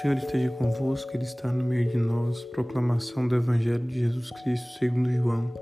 Senhor esteja convosco, Ele está no meio de nós. Proclamação do Evangelho de Jesus Cristo segundo João,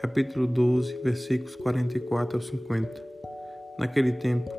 capítulo 12, versículos 44 ao 50. Naquele tempo,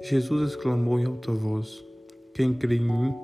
Jesus exclamou em alta voz: Quem crê em mim,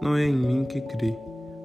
não é em mim que crê,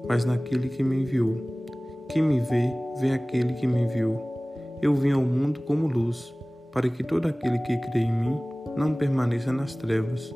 mas naquele que me enviou. Quem me vê, vê aquele que me enviou. Eu vim ao mundo como luz, para que todo aquele que crê em mim não permaneça nas trevas.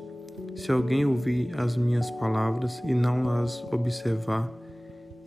Se alguém ouvir as minhas palavras e não as observar,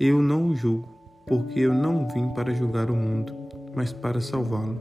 eu não o julgo, porque eu não vim para julgar o mundo, mas para salvá-lo.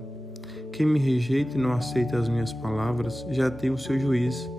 Quem me rejeita e não aceita as minhas palavras já tem o seu juiz.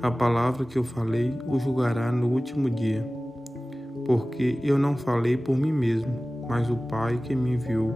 A palavra que eu falei o julgará no último dia. Porque eu não falei por mim mesmo, mas o Pai que me enviou.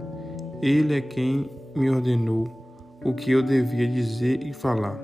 Ele é quem me ordenou o que eu devia dizer e falar.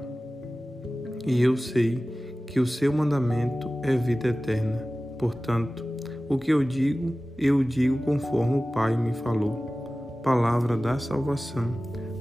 E eu sei que o seu mandamento é vida eterna. Portanto, o que eu digo, eu digo conforme o Pai me falou. Palavra da salvação.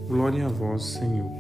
Glória a vós, Senhor.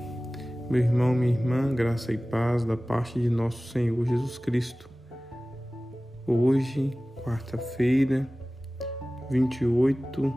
Meu irmão, minha irmã, graça e paz da parte de nosso Senhor Jesus Cristo. Hoje, quarta-feira, 28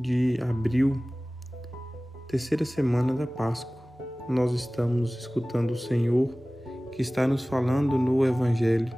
de abril, terceira semana da Páscoa, nós estamos escutando o Senhor que está nos falando no Evangelho.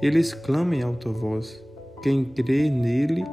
Ele exclama em alta voz: Quem crê nele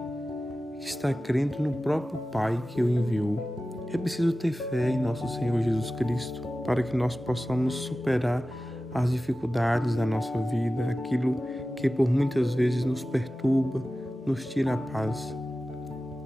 está crendo no próprio Pai que o enviou. É preciso ter fé em nosso Senhor Jesus Cristo para que nós possamos superar as dificuldades da nossa vida, aquilo que por muitas vezes nos perturba, nos tira a paz.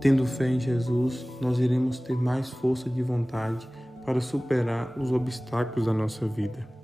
Tendo fé em Jesus, nós iremos ter mais força de vontade para superar os obstáculos da nossa vida.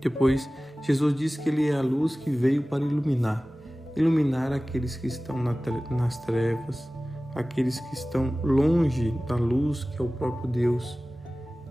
Depois, Jesus diz que Ele é a luz que veio para iluminar iluminar aqueles que estão nas trevas, aqueles que estão longe da luz que é o próprio Deus.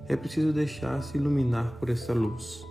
É preciso deixar-se iluminar por essa luz.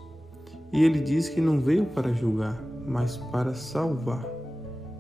E ele diz que não veio para julgar, mas para salvar.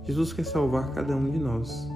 Jesus quer salvar cada um de nós,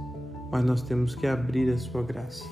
mas nós temos que abrir a sua graça,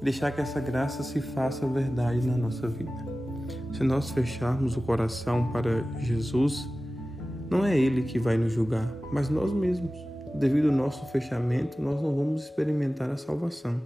deixar que essa graça se faça verdade na nossa vida. Se nós fecharmos o coração para Jesus, não é Ele que vai nos julgar, mas nós mesmos. Devido ao nosso fechamento, nós não vamos experimentar a salvação.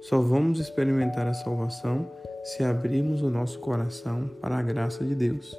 Só vamos experimentar a salvação se abrirmos o nosso coração para a graça de Deus,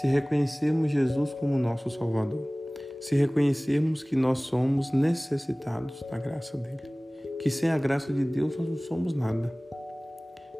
se reconhecermos Jesus como nosso Salvador, se reconhecermos que nós somos necessitados da graça dele, que sem a graça de Deus nós não somos nada.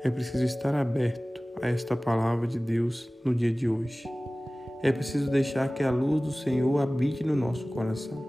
É preciso estar aberto a esta palavra de Deus no dia de hoje. É preciso deixar que a luz do Senhor habite no nosso coração.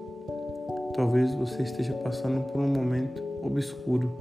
Talvez você esteja passando por um momento obscuro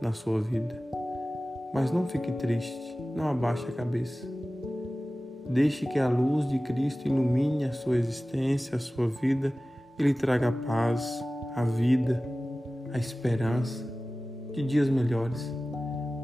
na sua vida, mas não fique triste, não abaixe a cabeça. Deixe que a luz de Cristo ilumine a sua existência, a sua vida, e lhe traga a paz, a vida, a esperança de dias melhores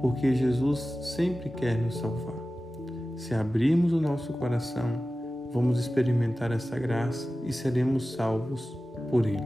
porque Jesus sempre quer nos salvar. Se abrirmos o nosso coração, vamos experimentar essa graça e seremos salvos por Ele.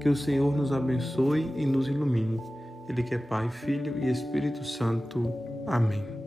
Que o Senhor nos abençoe e nos ilumine. Ele que é Pai, Filho e Espírito Santo. Amém.